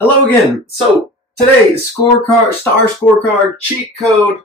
again, so today, scorecard, star scorecard, cheat code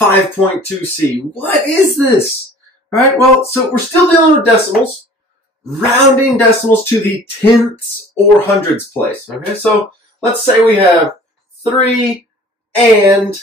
5.2c. What is this? All right, well, so we're still dealing with decimals, rounding decimals to the tenths or hundreds place. Okay, so let's say we have three and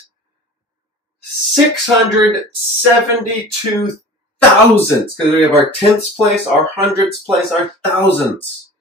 672 thousandths, because we have our tenths place, our hundredths place, our thousandths.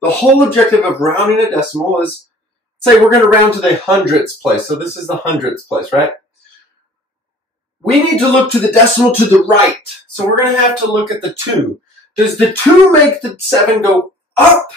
The whole objective of rounding a decimal is, say we're going to round to the hundredths place. So this is the hundredths place, right? We need to look to the decimal to the right. So we're going to have to look at the two. Does the two make the seven go up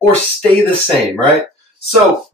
or stay the same, right? So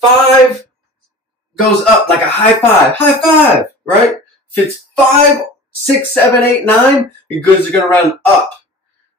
five goes up like a high five, high five, right? If it's five, six, seven, eight, nine, your goods are going to round up,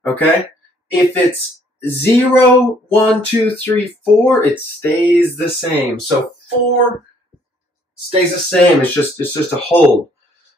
okay? If it's zero, one, two, three, four, it stays the same. So four stays the same. It's just, it's just a hold.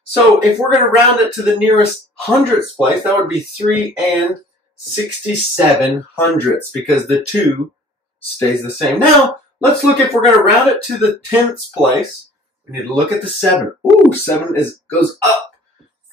So if we're going to round it to the nearest hundredths place, that would be three and 67 hundredths because the two stays the same. Now, let's look if we're going to round it to the tenths place. We need to look at the seven. Ooh, seven is goes up.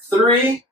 Three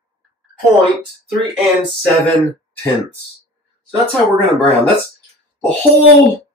point three and seven tenths. So that's how we're going to round. That's the whole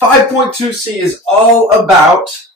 5.2c is all about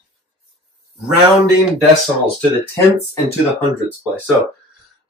rounding decimals to the tenths and to the hundredths place. So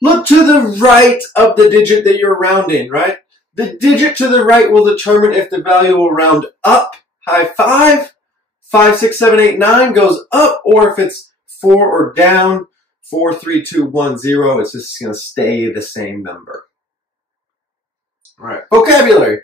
look to the right of the digit that you're rounding, right? The digit to the right will determine if the value will round up, high five, five, six, seven, eight, nine goes up, or if it's four or down, four, three, two, one, zero, it's just going to stay the same number. Right. Vocabulary.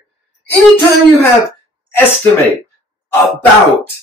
Anytime you have estimate, about,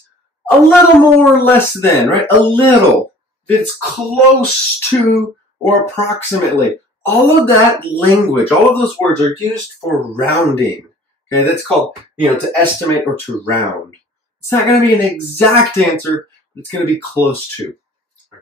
a little more or less than, right? A little. It's close to or approximately. All of that language, all of those words are used for rounding. Okay, that's called, you know, to estimate or to round. It's not going to be an exact answer, but it's going to be close to.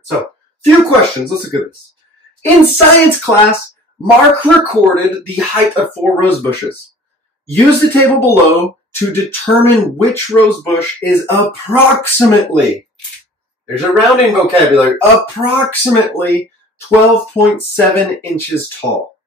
so, few questions. Let's look at this. In science class, Mark recorded the height of four rose bushes. Use the table below to determine which rose bush is approximately, there's a rounding vocabulary, approximately 12.7 inches tall.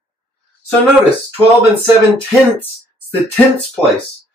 So notice 12 and 7 tenths, it's the tenths place.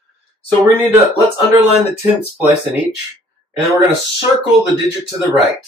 So we need to, let's underline the tenths place in each, and then we're going to circle the digit to the right.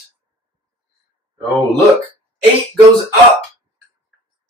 Oh, look, 8 goes up.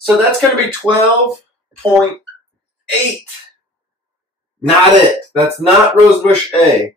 So that's going to be 12.8. Not it. That's not rosebush A.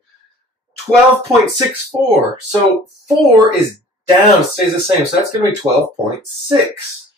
12.64. So 4 is down, stays the same. So that's going to be 12.6.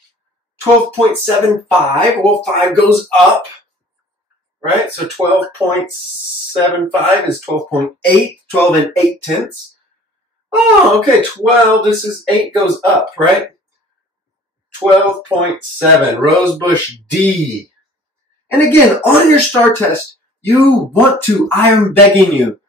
12.75. Well, 5 goes up. Right? So 12.75 is 12.8. 12 and 8 tenths. Oh, okay. 12. This is 8 goes up, right? 12.7. Rosebush D. And again, on your STAAR test, you want to, I am begging you,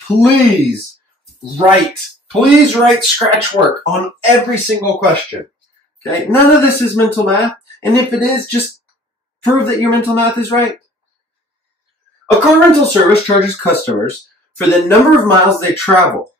please write, please write scratch work on every single question. Okay? None of this is mental math. And if it is, just prove that your mental math is right. A car rental service charges customers for the number of miles they travel,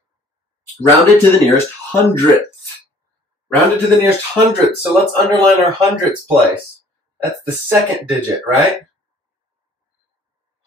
rounded to the nearest hundredth. Rounded to the nearest hundredth. So let's underline our hundredths place. That's the second digit, right?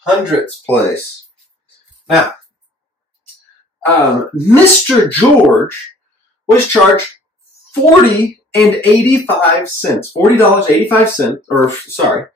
hundredths place. Now, um, Mr. George was charged 40 and 85 cents, $40.85, or sorry,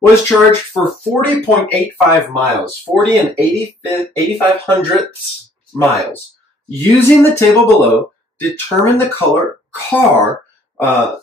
was charged for 40.85 miles, 40 and 85 hundredths miles. Using the table below, determine the color car, uh,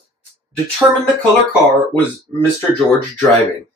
determine the color car was Mr. George driving.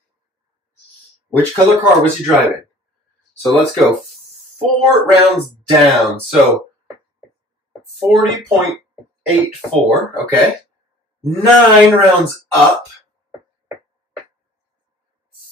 Which color car was he driving? So let's go four rounds down. So 40.84, okay. Nine rounds up.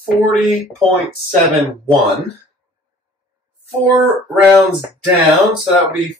40.71. Four rounds down, so that would be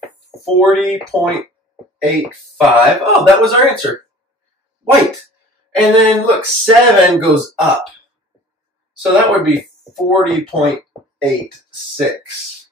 40.85. Oh, that was our answer. White. And then look, seven goes up. So that would be 40.86.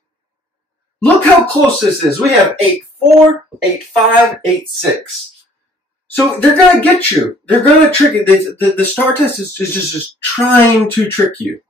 Look how close this is. We have eight, four, eight, five, eight, six. So they're gonna get you. They're gonna trick you. The, the, the STAAR test is, is just, just trying to trick you.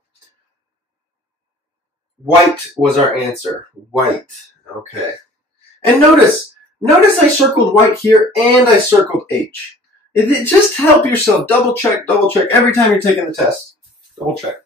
White was our answer. White. Okay. And notice, notice I circled white here and I circled H. It, it, just help yourself. Double check, double check every time you're taking the test. Double check.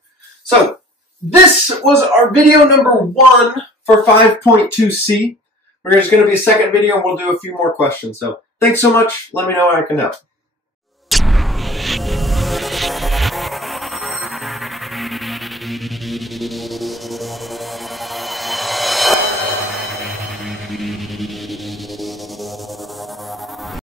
So, this was our video number one for 5.2c. There's going to be a second video and we'll do a few more questions. So, thanks so much. Let me know how I can help.